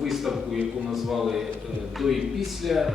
виставку, яку назвали е, до і після, е,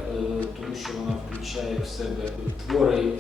тому що вона включає в себе твори,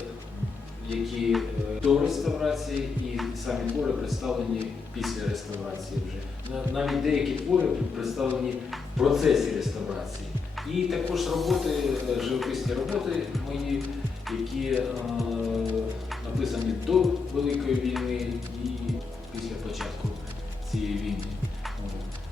які е, до реставрації, і самі твори представлені після реставрації вже. Навіть деякі твори представлені в процесі реставрації. І також роботи, живописні роботи мої, які написані до Великої війни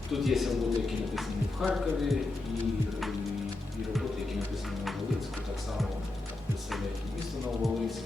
Тут є роботи, які написані в Харкові, і, і, і роботи, які написані на Волинську, так само представляють місто Нововолинськ,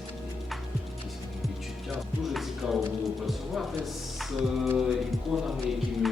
якісь мої відчуття. Дуже цікаво було працювати з е, іконами, які ми,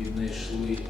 віднайшли е,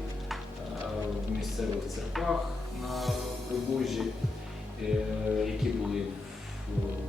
в місцевих церквах на Прибужжі, е, які були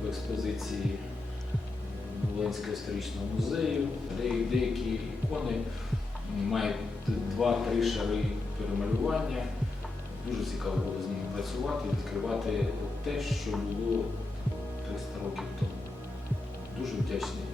в, експозиції Волинського історичного музею. Де- Деякі ікони мають два-три шари перемалювання. Дуже цікаво було з ними працювати, відкривати те, що було 300 років тому. Дуже вдячний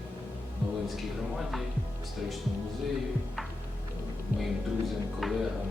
Новинській громаді, історичному музею, моїм друзям, колегам.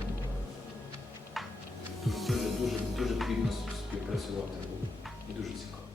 Дуже, дуже, дуже плідно співпрацювати було і дуже цікаво.